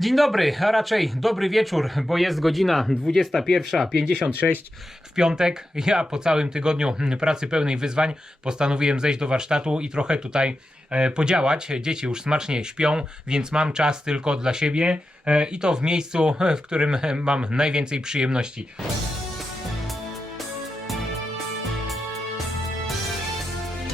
Dzień dobry, a raczej dobry wieczór, bo jest godzina 21.56 w piątek. Ja po całym tygodniu pracy pełnej wyzwań postanowiłem zejść do warsztatu i trochę tutaj e, podziałać. Dzieci już smacznie śpią, więc mam czas tylko dla siebie e, i to w miejscu, w którym mam najwięcej przyjemności.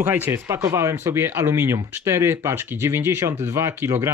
Słuchajcie, spakowałem sobie aluminium. 4 paczki, 92 kg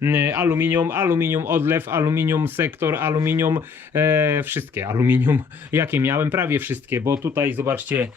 mm, aluminium, aluminium odlew, aluminium sektor, aluminium, e, wszystkie aluminium, jakie miałem, prawie wszystkie, bo tutaj zobaczcie,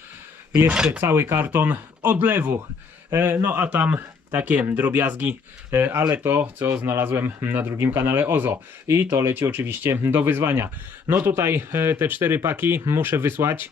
jeszcze cały karton odlewu. E, no a tam takie drobiazgi, e, ale to co znalazłem na drugim kanale OZO. I to leci oczywiście do wyzwania. No tutaj e, te cztery paki muszę wysłać.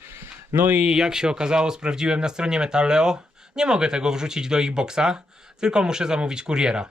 No i jak się okazało, sprawdziłem na stronie Metalleo. Nie mogę tego wrzucić do ich boksa, tylko muszę zamówić kuriera.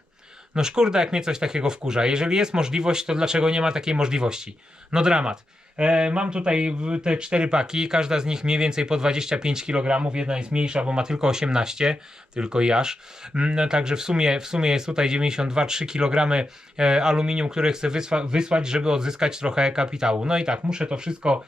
No szkurda, jak mnie coś takiego wkurza. Jeżeli jest możliwość, to dlaczego nie ma takiej możliwości? No dramat. E, mam tutaj te cztery paki, każda z nich mniej więcej po 25 kg. Jedna jest mniejsza, bo ma tylko 18, tylko i aż. Mm, No, także w sumie, w sumie jest tutaj 92-3 kg e, aluminium, które chcę wysła, wysłać, żeby odzyskać trochę kapitału. No i tak, muszę to wszystko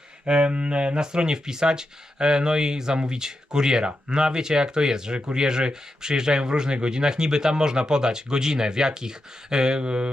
na stronie wpisać, e, no i zamówić kuriera. No a wiecie jak to jest, że kurierzy przyjeżdżają w różnych godzinach, niby tam można podać godzinę, w jakich,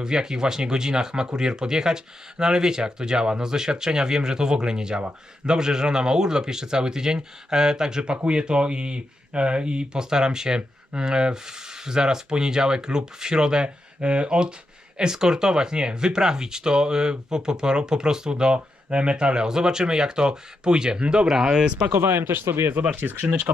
w jakich właśnie godzinach ma kurier podjechać, no ale wiecie jak to działa, no z doświadczenia wiem, że to w ogóle nie działa. Dobrze, że ona ma urlop jeszcze cały tydzień, e, także pakuję to i, e, i postaram się mm, w, zaraz w poniedziałek lub w środę e, od eskortować, nie, wyprawić to e, po, po, po, po prostu do e, Metaleo. Zobaczymy jak to pójdzie. Dobra, e, spakowałem też sobie, zobaczcie, skrzyneczka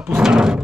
pusta.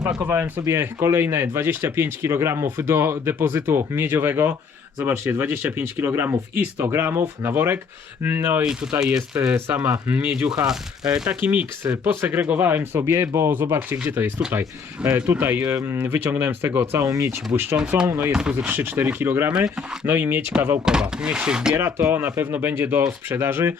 Spakowałem sobie kolejne 25 kg do depozytu miedziowego. Zobaczcie, 25 kg i 100 gramów na worek. No i tutaj jest e, sama miedziucha. E, Taki miks. Posegregowałem sobie, bo zobaczcie, gdzie to jest. Tutaj. E, Tutaj em, wyciągnąłem z tego całą miedź błyszczącą. No jest tu ze 3-4 kg. No i miedź kawałkowa. Niech się zbiera, to na pewno będzie do sprzedaży.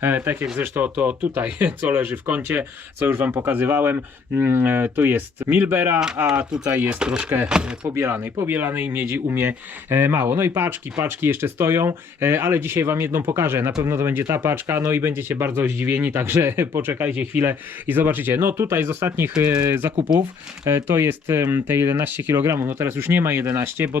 Tak jak zresztą to tutaj, co leży w kącie, co już Wam pokazywałem. Mm, Tu jest Milbera, a tutaj jest troszkę pobielanej. Pobielanej miedzi umie e, mało. No i paczki, paczki jeszcze stoją, e, ale dzisiaj Wam jedną pokażę. Na pewno to będzie ta paczka, no i będziecie bardzo zdziwieni, także poczekajcie chwilę i zobaczycie. No tutaj z ostatnich e, zakupów e, to jest te 11 kg. No teraz już nie ma 11, bo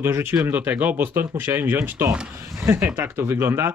dorzuciłem do tego, bo stąd musiałem wziąć to. tak to wygląda.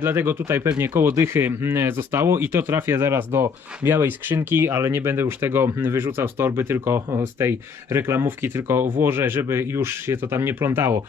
Dlatego tutaj pewnie koło dychy zostało i to trafia zaraz do białej skrzynki, ale nie będę już tego wyrzucał z torby, tylko z tej reklamówki, tylko włożę, żeby już się to tam nie plątało.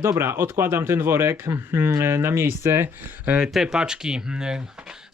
Dobra, odkładam ten worek mm, na miejsce. E, te paczki mm,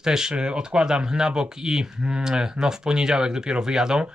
też e, odkładam na bok i mm, no, w poniedziałek dopiero wyjadą.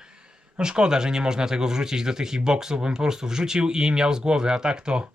No szkoda, że nie można tego wrzucić do tych ich boksów, bym po prostu wrzucił i miał z głowy, a tak to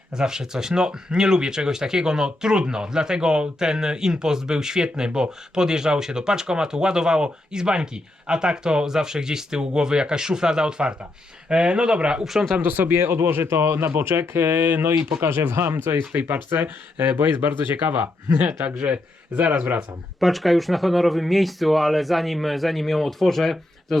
zawsze coś. No, nie lubię czegoś takiego, no trudno. Dlatego ten impost był świetny, bo podjeżdżało się do paczkomatu, ładowało i z bańki. A tak to zawsze gdzieś z tyłu głowy jakaś szuflada otwarta. E, no dobra, uprzątam to sobie, odłożę to na boczek, e, no i pokażę Wam, co jest w tej paczce, e, bo jest bardzo ciekawa. Także zaraz wracam. Paczka już na honorowym miejscu, ale zanim, zanim ją otworzę, to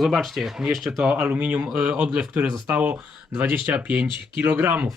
zobaczcie, jeszcze to aluminium e, odlew, które zostało 25 kg.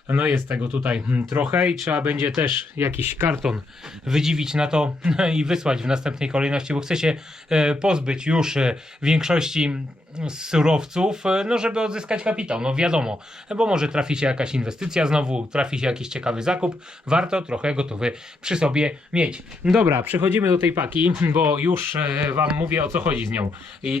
No jest tego tutaj mm, trochę i trzeba będzie też jakiś karton wydziwić na to i wysłać w następnej kolejności, bo chcę się e, pozbyć już e, większości mm, surowców, e, no żeby odzyskać kapitał, no wiadomo, bo może trafi się jakaś inwestycja znowu, trafi się jakiś ciekawy zakup, warto trochę gotowy przy sobie mieć. Dobra, przechodzimy do tej paki, bo już Wam mówię o co chodzi z nią i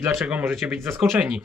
dlaczego możecie być zaskoczeni.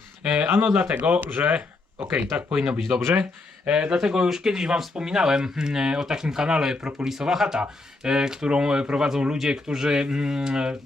Ano dlatego, że Okej, tak powinno być dobrze. E, dlatego już kiedyś Wam wspominałem mm, o takim kanale Propolisowa Chata, e, którą e, prowadzą ludzie, którzy mm, e,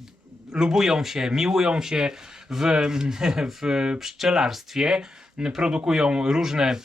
lubują się, miłują się w, w pszczelarstwie, produkują różne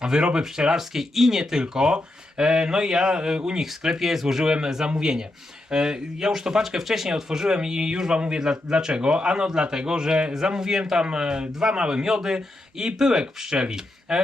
wyroby pszczelarskie i nie tylko. E, No i ja e, u nich w sklepie złożyłem zamówienie. E, Ja już tą paczkę wcześniej otworzyłem i już Wam mówię dla, dlaczego. Ano dlatego, że zamówiłem tam dwa małe miody i pyłek pszczeli,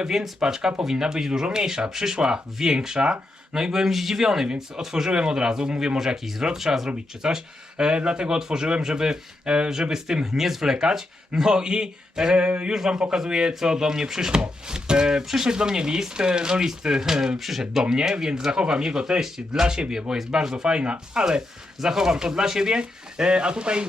więc paczka powinna być dużo mniejsza. Przyszła większa, No i byłem zdziwiony, więc otworzyłem od razu. Mówię, może jakiś zwrot trzeba zrobić czy coś. E, dlatego otworzyłem, żeby, e, żeby z tym nie zwlekać. No i e, już Wam pokazuję, co do mnie przyszło. E, przyszedł do mnie list. E, no list e, przyszedł do mnie, więc zachowam jego treść dla siebie, bo jest bardzo fajna, ale zachowam to dla siebie. E, a tutaj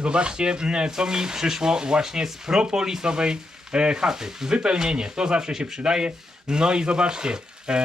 zobaczcie, co mi przyszło właśnie z propolisowej e, chaty. Wypełnienie, to zawsze się przydaje. No i zobaczcie,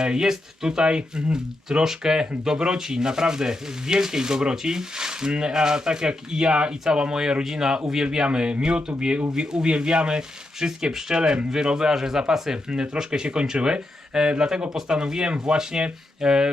jest tutaj mm, troszkę dobroci, naprawdę wielkiej dobroci. Mm, A tak jak i ja i cała moja rodzina uwielbiamy miód, uwie- uwie- uwielbiamy wszystkie pszczele wyroby, a że zapasy mm, troszkę się kończyły. E, Dlatego postanowiłem właśnie e,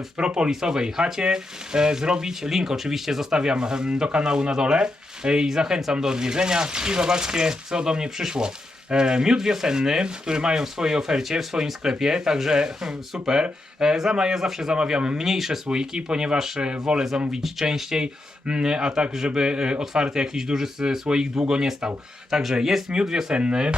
w propolisowej chacie e, zrobić. Link oczywiście zostawiam em, do kanału na dole e, i zachęcam do odwiedzenia. I zobaczcie, co do mnie przyszło. E, Miód wiosenny, który mają w swojej ofercie, w swoim sklepie, także hmm, super. E, Zama, ja zawsze zamawiam mniejsze słoiki, ponieważ e, wolę zamówić częściej, mm, a tak, żeby otwarty jakiś duży słoik długo nie stał. Także jest miód wiosenny.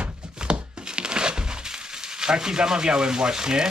Taki zamawiałem właśnie.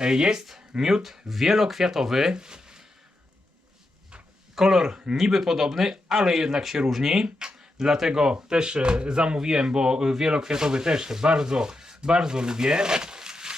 Jest miód wielokwiatowy. Kolor niby podobny, ale jednak się różni. Dlatego też e, zamówiłem, bo e, wielokwiatowy też bardzo, bardzo lubię.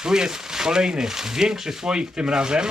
Tu jest kolejny większy słoik tym razem,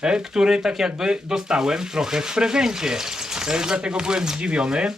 e, który tak jakby dostałem trochę w prezencie. Dlatego byłem zdziwiony,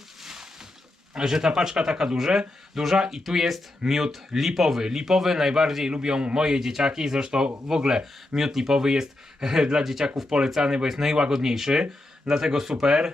że ta paczka taka duże, duża i tu jest miód lipowy. Lipowy najbardziej lubią moje dzieciaki, zresztą w ogóle miód lipowy jest dla dzieciaków polecany, bo jest najłagodniejszy. Dlatego super.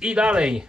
I dalej.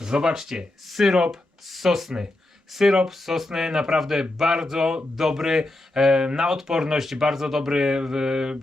Zobaczcie, syrop sosny. Syrop sosny naprawdę bardzo dobry e, na odporność, bardzo dobry, w,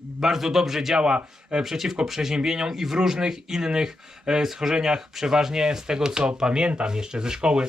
bardzo dobrze działa e, przeciwko przeziębieniom i w różnych innych e, schorzeniach, przeważnie z tego co pamiętam jeszcze ze szkoły,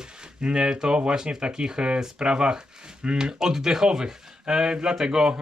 to właśnie w takich e, sprawach mm, oddechowych. E, Dlatego,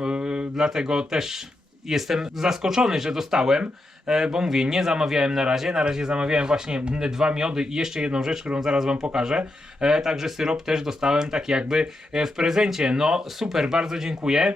e, dlatego też jestem zaskoczony, że dostałem, e, bo mówię, nie zamawiałem na razie. Na razie zamawiałem właśnie dwa miody i jeszcze jedną rzecz, którą zaraz Wam pokażę. E, Także syrop też dostałem tak jakby e, w prezencie. No super, bardzo dziękuję.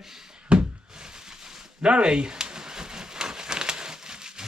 Dalej.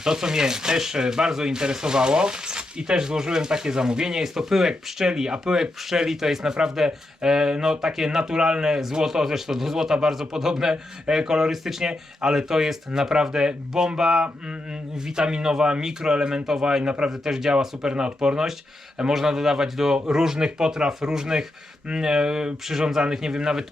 To, co mnie też bardzo interesowało i też złożyłem takie zamówienie, jest to pyłek pszczeli, a pyłek pszczeli to jest naprawdę e, no, takie naturalne złoto, zresztą do złota bardzo podobne e, kolorystycznie, ale to jest naprawdę bomba mm, witaminowa, mikroelementowa i naprawdę też działa super na odporność. E, można dodawać do różnych potraw, różnych mm, e, przyrządzanych, nie wiem, nawet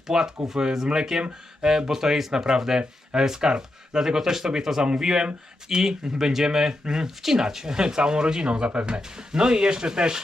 płatków e, z mlekiem, bo to jest naprawdę e, skarb. Dlatego też sobie to zamówiłem i będziemy mm, wcinać całą rodziną zapewne. No i jeszcze też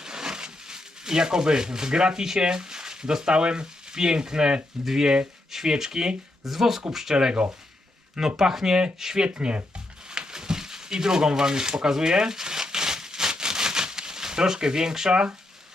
jakoby w gratisie dostałem piękne dwie świeczki z wosku pszczelego. No pachnie świetnie. I drugą wam już pokazuję. Troszkę większa,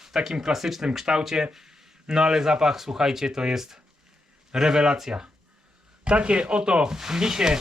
w takim klasycznym kształcie. No ale zapach, słuchajcie, to jest rewelacja. Takie oto mi się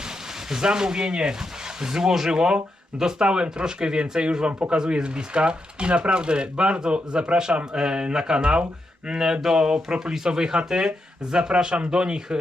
zamówienie złożyło. Dostałem troszkę więcej, już Wam pokazuję z bliska i naprawdę bardzo zapraszam e, na kanał m, do Propolisowej Chaty. Zapraszam do nich e,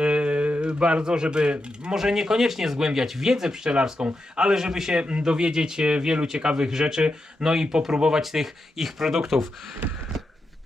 bardzo, żeby może niekoniecznie zgłębiać wiedzę pszczelarską, ale żeby się dowiedzieć e, wielu ciekawych rzeczy, no i popróbować tych ich produktów.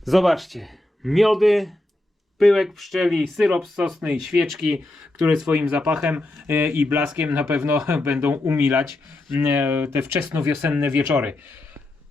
Zobaczcie, miody, pyłek pszczeli, syrop z sosny świeczki, które swoim zapachem e, i blaskiem na pewno będą umilać e, te wczesnowiosenne wieczory.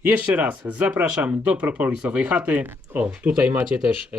Jeszcze raz zapraszam do Propolisowej chaty. O, tutaj macie też e,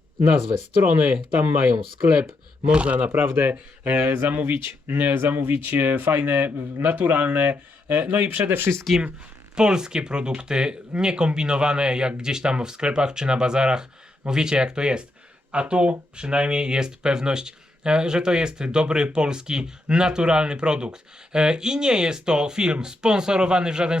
nazwę strony, tam mają sklep. Można naprawdę e, zamówić, e, zamówić e, fajne, naturalne, e, no i przede wszystkim polskie produkty, nie kombinowane jak gdzieś tam w sklepach czy na bazarach, bo wiecie jak to jest. A tu przynajmniej jest pewność, e, że to jest dobry polski, naturalny produkt. E, I nie jest to film sponsorowany w żaden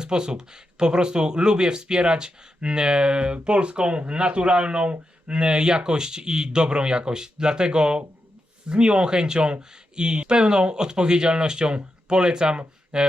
sposób. Po prostu lubię wspierać e, polską, naturalną jakość i dobrą jakość. Dlatego z miłą chęcią i pełną odpowiedzialnością polecam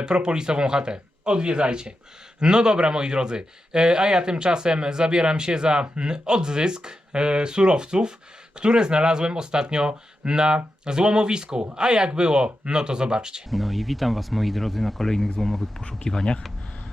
propolisową chatę. odwiedzajcie. No dobra, moi drodzy, e, a ja tymczasem zabieram się za mm, odzysk e, surowców, które znalazłem ostatnio na złomowisku. A jak było, no to zobaczcie. No i witam Was, moi drodzy, na kolejnych złomowych poszukiwaniach.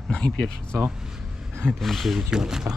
No i pierwsze co, to mi się rzuciła taka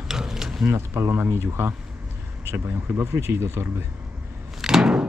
nadpalona miedziucha. Trzeba ją chyba wrzucić do torby.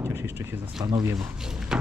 Chociaż jeszcze się zastanowię, bo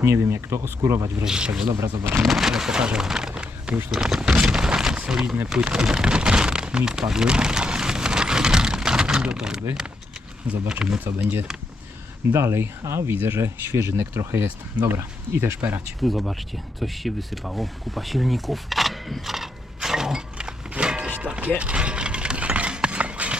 nie wiem jak to oskurować w razie czego. Dobra, zobaczymy, ale pokażę. Już tu solidne płytki mi wpadły do torby. Zobaczymy co będzie dalej. A widzę, że świeżynek trochę jest. Dobra, i też perać. Tu zobaczcie, coś się wysypało. Kupa silników. O, jakieś takie.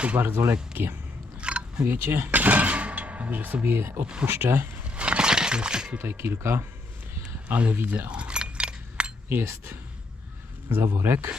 To bardzo lekkie. Wiecie? Także sobie odpuszczę. Jest tutaj kilka. Ale widzę, jest zaworek.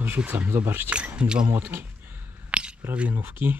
Wrzucam, zobaczcie, dwa młotki. Prawie nówki.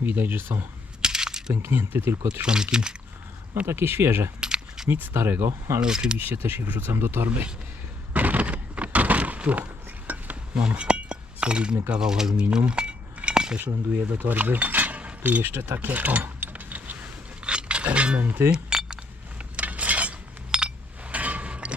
Widać, że są pęknięte tylko trzonki. No takie świeże. Nic starego, ale oczywiście też je wrzucam do torby. Tu mam solidny kawał aluminium. Też ląduje do torby. Tu jeszcze takie o elementy.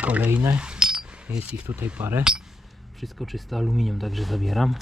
Kolejne. Jest ich tutaj parę. Wszystko czyste aluminium, także zabieram.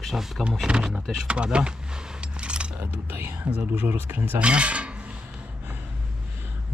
Krzatka mosiężna też wpada. Tutaj za dużo rozkręcania.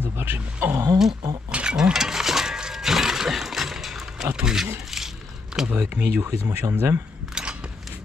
Zobaczymy. O, o, o, o. A tu jest kawałek miedziuchy z mosiądzem.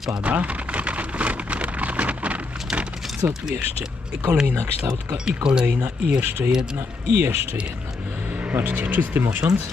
Wpada. Co tu jeszcze? Kolejna kształtka, i kolejna, i jeszcze jedna, i jeszcze jedna. Zobaczcie, czysty mosiądz.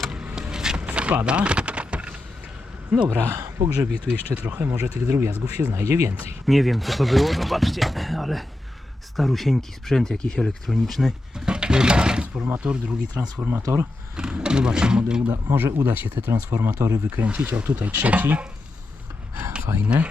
Wpada. Dobra, pogrzebię tu jeszcze trochę, może tych drobiazgów się znajdzie więcej. Nie wiem co to było, zobaczcie, ale starusieńki sprzęt jakiś elektroniczny. Jeden transformator, drugi transformator. Zobaczmy, może uda, może uda się te transformatory wykręcić. O, tutaj trzeci. Fajne.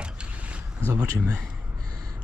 Zobaczymy,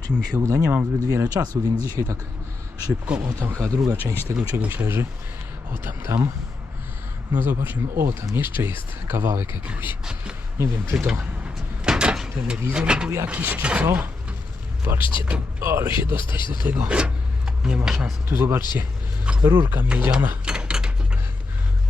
czy mi się uda. Nie mam zbyt wiele czasu, więc dzisiaj tak szybko. O, tam chyba druga część tego czegoś leży. O, tam, tam. No zobaczymy. O, tam jeszcze jest kawałek jakiś. Nie wiem, czy to telewizor był jakiś, czy co. Patrzcie tu, ale się dostać do tego nie ma szans. Tu zobaczcie, rurka miedziana.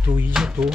Tu idzie, tu,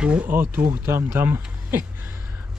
tu, o, tu, tam, tam.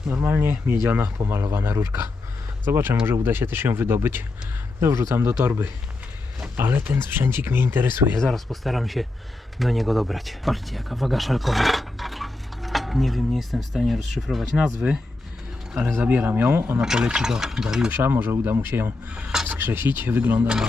Normalnie miedziana, pomalowana rurka. Zobaczę, może uda się też ją wydobyć. Wrzucam do torby. Ale ten sprzęcik mnie interesuje. Zaraz postaram się do niego dobrać. Patrzcie, jaka waga szalkowa. Nie wiem, nie jestem w stanie rozszyfrować nazwy, ale zabieram ją. Ona poleci do Dariusza. Może uda mu się ją wskrzesić. Wygląda na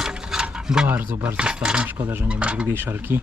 bardzo, bardzo starą. Szkoda, że nie ma drugiej szalki.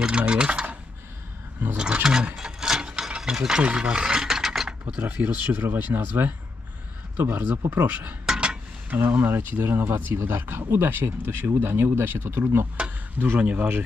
Jedna jest. No zobaczymy. Może ktoś z Was potrafi rozszyfrować nazwę. To bardzo poproszę. Ale ona leci do renowacji do Darka. Uda się, to się uda. Nie uda się, to trudno. Dużo nie waży.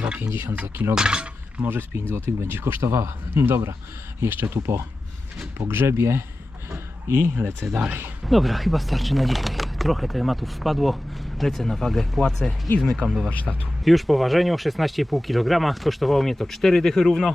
2,50 za kilogram. Może z 5 zł będzie kosztowała. Dobra, jeszcze tu po, po grzebie i lecę dalej. Dobra, chyba starczy na dzisiaj. Trochę tematów wpadło. Lecę na wagę, płacę i zmykam do warsztatu. Już po ważeniu 16,5 kg. Kosztowało mnie to 4 dychy równo.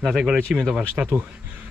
Dlatego lecimy do warsztatu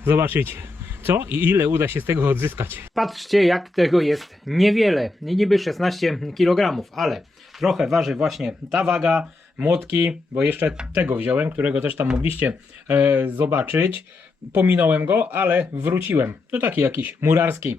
zobaczyć co i ile uda się z tego odzyskać. Patrzcie jak tego jest niewiele. Niby 16 kg, ale trochę waży właśnie ta waga, młotki, bo jeszcze tego wziąłem, którego też tam mogliście e, zobaczyć. Pominąłem go, ale wróciłem. To taki jakiś murarski.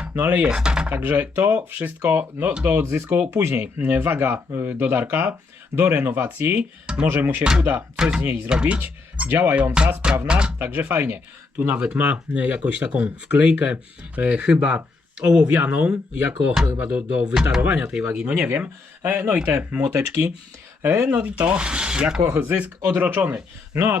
No ale jest. Także to wszystko no, do odzysku później. Waga y, do Darka, do renowacji. Może mu się uda coś z niej zrobić. Działająca, sprawna, także fajnie. Tu nawet ma y, jakąś taką wklejkę, y, chyba ołowianą, jako chyba do, do wytarowania tej wagi, no nie wiem. E, No i te młoteczki. E, No i to jako zysk odroczony. No a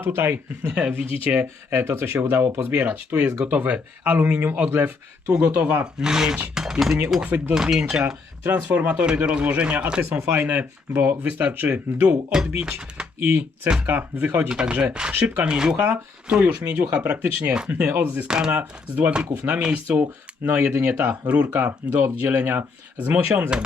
tutaj widzicie e, to, co się udało pozbierać. Tu jest gotowe aluminium odlew, tu gotowa miedź, jedynie uchwyt do zdjęcia, transformatory do rozłożenia, a te są fajne, bo wystarczy dół odbić i cewka wychodzi. Także szybka miedziucha. Tu już miedziucha praktycznie odzyskana z dławików na miejscu. No jedynie ta rurka do oddzielenia z mosiądzem.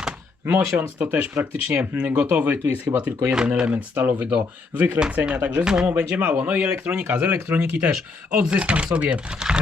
Mosiąc to też praktycznie gotowy. Tu jest chyba tylko jeden element stalowy do wykręcenia, także znowu będzie mało. No i elektronika. Z elektroniki też odzyskam sobie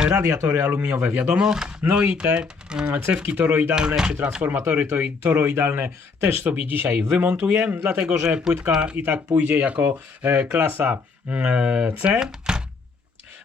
e, radiatory aluminiowe, wiadomo. No i te mm, cewki toroidalne czy transformatory to- toroidalne też sobie dzisiaj wymontuję, dlatego że płytka i tak pójdzie jako e, klasa mm, e, C.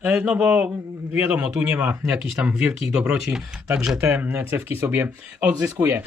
E, No bo wiadomo, tu nie ma jakichś tam wielkich dobroci, także te cewki sobie odzyskuję.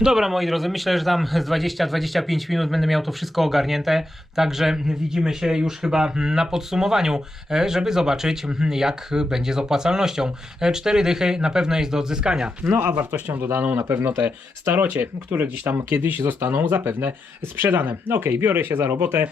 Dobra moi drodzy, myślę, że tam z 20-25 minut będę miał to wszystko ogarnięte, także widzimy się już chyba na podsumowaniu, e, żeby zobaczyć jak będzie z opłacalnością. E, Cztery dychy na pewno jest do odzyskania, no a wartością dodaną na pewno te starocie, które gdzieś tam kiedyś zostaną zapewne sprzedane. Ok, biorę się za robotę,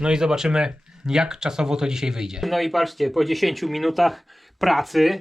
no i zobaczymy jak czasowo to dzisiaj wyjdzie. No i patrzcie, po 10 minutach pracy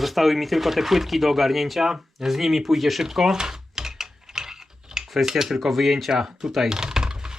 zostały mi tylko te płytki do ogarnięcia. Z nimi pójdzie szybko. Kwestia tylko wyjęcia tutaj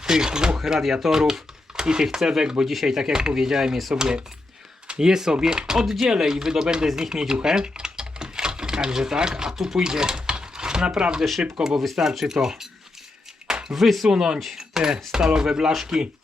tych dwóch radiatorów i tych cewek, bo dzisiaj, tak jak powiedziałem, je sobie, je sobie oddzielę i wydobędę z nich miedziuchę. Także tak, a tu pójdzie naprawdę szybko, bo wystarczy to wysunąć te stalowe blaszki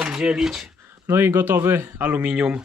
oddzielić. No i gotowy aluminium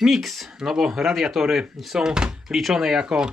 mix. No bo radiatory są liczone jako,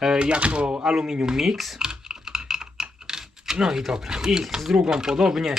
e, jako aluminium mix. No i dobra. I z drugą podobnie.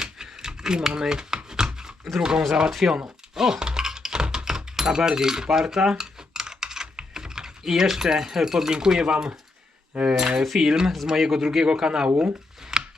I mamy drugą załatwioną. O! Ta bardziej uparta. I jeszcze podlinkuję Wam e, film z mojego drugiego kanału.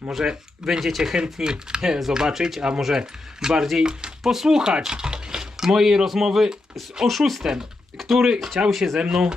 Może będziecie chętni zobaczyć, a może bardziej posłuchać mojej rozmowy z oszustem, który chciał się ze mną,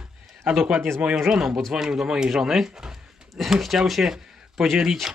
a dokładnie z moją żoną, bo dzwonił do mojej żony, chciał się podzielić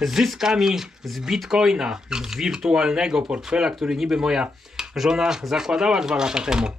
zyskami z bitcoina, z wirtualnego portfela, który niby moja żona zakładała dwa lata temu.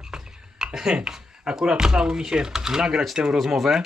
Akurat udało mi się nagrać tę rozmowę.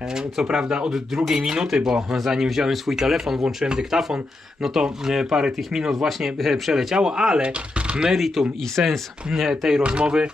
E, Co prawda od drugiej minuty, bo zanim wziąłem swój telefon, włączyłem dyktafon, no to e, parę tych minut właśnie e, przeleciało, ale meritum i sens tej rozmowy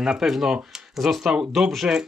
na pewno został dobrze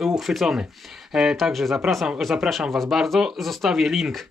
uchwycony. Także zapraszam, zapraszam Was bardzo. Zostawię link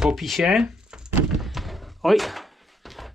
w opisie. Oj.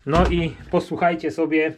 No i posłuchajcie sobie,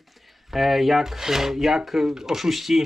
jak, jak oszuści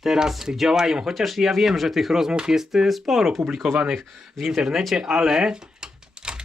teraz działają. Chociaż ja wiem, że tych rozmów jest e, sporo publikowanych w internecie, ale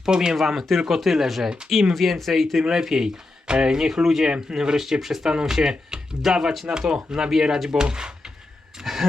powiem Wam tylko tyle, że im więcej, tym lepiej. E, Niech ludzie wreszcie przestaną się dawać na to nabierać, bo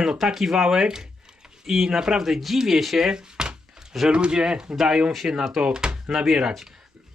no taki wałek i naprawdę dziwię się, że ludzie dają się na to nabierać.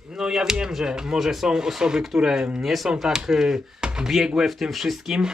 No ja wiem, że może są osoby, które nie są tak y, biegłe w tym wszystkim,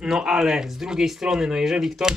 no ale z drugiej strony, no jeżeli ktoś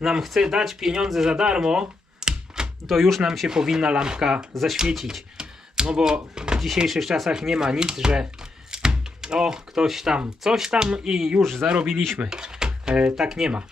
nam chce dać pieniądze za darmo, to już nam się powinna lampka zaświecić. No bo w dzisiejszych czasach nie ma nic, że o, ktoś tam, coś tam i już zarobiliśmy. E, tak nie ma.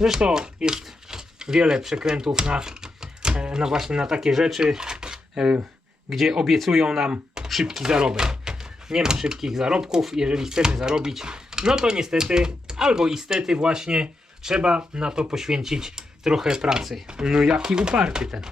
Zresztą jest wiele przekrętów na, e, na właśnie na takie rzeczy, e, gdzie obiecują nam szybki zarobek. Nie ma szybkich zarobków. Jeżeli chcemy zarobić, no to niestety albo istety właśnie trzeba na to poświęcić trochę pracy. No jaki uparty ten.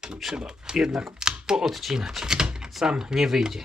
Tu trzeba jednak poodcinać. Sam nie wyjdzie.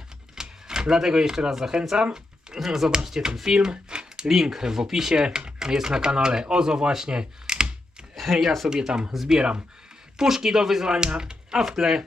Dlatego jeszcze raz zachęcam. Zobaczcie ten film. Link w opisie. Jest na kanale Ozo właśnie. Ja sobie tam zbieram puszki do wyzwania, a w tle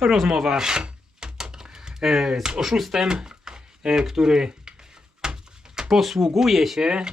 rozmowa e, z oszustem, e, który posługuje się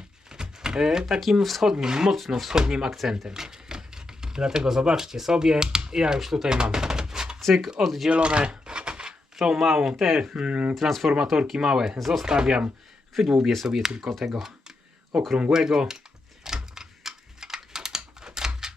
e, takim wschodnim, mocno wschodnim akcentem. Dlatego zobaczcie sobie, ja już tutaj mam cyk oddzielone tą małą, te mm, transformatorki małe zostawiam. Wydłubię sobie tylko tego okrągłego.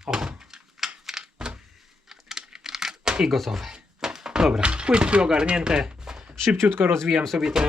O. I gotowe. Dobra, płytki ogarnięte. Szybciutko rozwijam sobie tę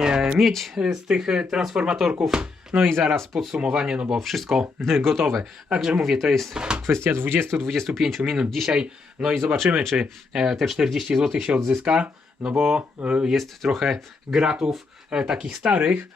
e, miedź e, z tych e, transformatorków. No i zaraz podsumowanie, no bo wszystko gotowe. Także mówię, to jest kwestia 20-25 minut dzisiaj. No i zobaczymy, czy te 40 zł się odzyska. No bo jest trochę gratów takich starych,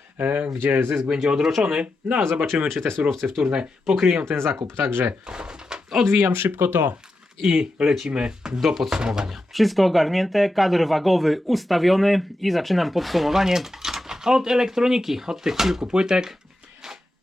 gdzie zysk będzie odroczony. No a zobaczymy, czy te surowce wtórne pokryją ten zakup. Także odwijam szybko to i lecimy do podsumowania. Wszystko ogarnięte, kadr wagowy ustawiony i zaczynam podsumowanie od elektroniki, od tych kilku płytek.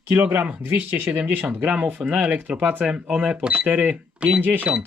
Kilogram 270 gramów na elektropace, one po 4,50.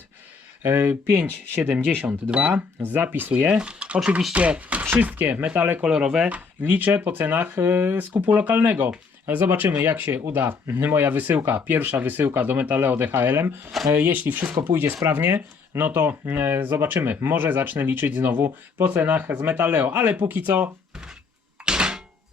E, 5,72 zapisuję. Oczywiście wszystkie metale kolorowe liczę po cenach e, skupu lokalnego. Zobaczymy jak się uda moja wysyłka, pierwsza wysyłka do Metaleo DHL-em. E, Jeśli wszystko pójdzie sprawnie, no to e, zobaczymy. Może zacznę liczyć znowu po cenach z Metaleo, ale póki co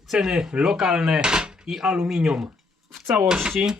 ceny lokalne i aluminium w całości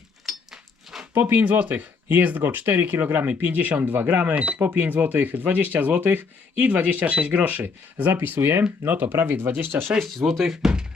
po 5 zł. Jest go 4 kg 52 gramy, po 5 zł 20 zł i 26 groszy. Zapisuję, no to prawie 26 zł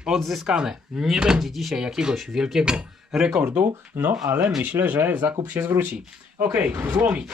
odzyskane. Nie będzie dzisiaj jakiegoś wielkiego rekordu, no ale myślę, że zakup się zwróci. Ok, złomik.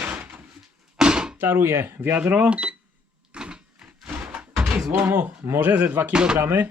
Taruję wiadro i złomu może ze 2 kg.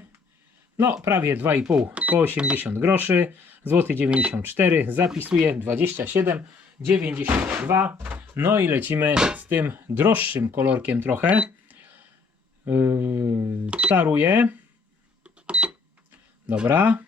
No, prawie 2,5 po 80 groszy. Złoty 94, zapisuję 27, 92. No i lecimy z tym droższym kolorkiem trochę. Yy, taruję. Dobra.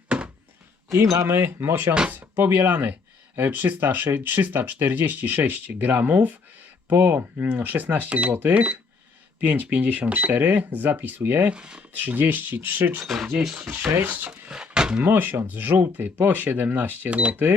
I mamy mosiąc pobielany. E, 300, 346 gramów po mm, 16 złotych. 5,54 zapisuję 33,46 mosiąc żółty po 17 zł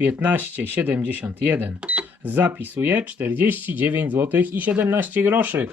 15,71 zapisuję 49 zł i 17 groszy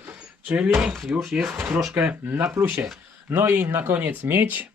czyli już jest troszkę na plusie. No i na koniec miedź.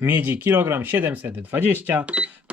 Miedzi kilogram 720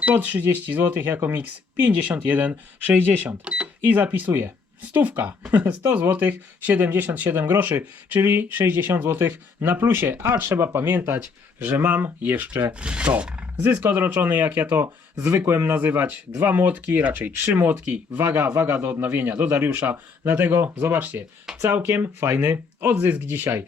po 30 zł jako miks 51,60 i zapisuję stówka. 100 zł 77 groszy czyli 60 zł na plusie. A trzeba pamiętać że mam jeszcze to. Zysk odroczony jak ja to zwykłem nazywać. Dwa młotki raczej trzy młotki. Waga waga do odnowienia do Dariusza. Dlatego zobaczcie całkiem fajny odzysk dzisiaj.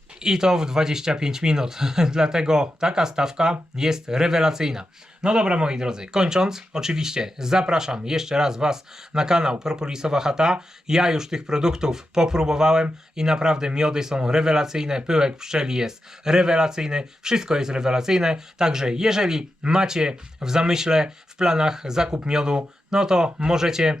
I to w 25 minut. Dlatego taka stawka jest rewelacyjna. No dobra, moi drodzy, kończąc, oczywiście zapraszam jeszcze raz Was na kanał Propolisowa Chata. Ja już tych produktów popróbowałem i naprawdę miody są rewelacyjne, pyłek pszczeli jest rewelacyjny, wszystko jest rewelacyjne. Także jeżeli macie w zamyśle, w planach zakup miodu, no to możecie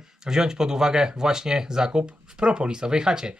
wziąć pod uwagę właśnie zakup w Propolisowej Chacie.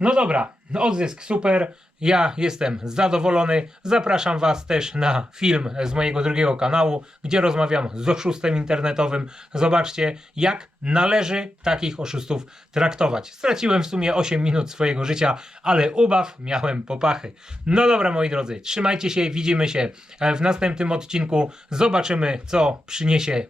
No dobra, odzysk super. Ja jestem zadowolony. Zapraszam Was też na film z mojego drugiego kanału, gdzie rozmawiam z oszustem internetowym. Zobaczcie, jak należy takich oszustów traktować. Straciłem w sumie 8 minut swojego życia, ale ubaw miałem popachy. No dobra, moi drodzy, trzymajcie się, widzimy się w następnym odcinku. Zobaczymy, co przyniesie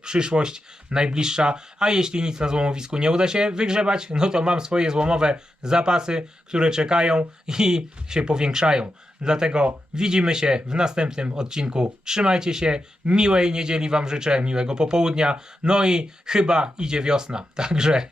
przyszłość najbliższa. A jeśli nic na złomowisku nie uda się wygrzebać, no to mam swoje złomowe zapasy, które czekają i się powiększają. Dlatego widzimy się w następnym odcinku. Trzymajcie się, miłej niedzieli Wam życzę, miłego popołudnia. No i chyba idzie wiosna, także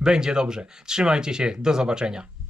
będzie dobrze. Trzymajcie się, do zobaczenia.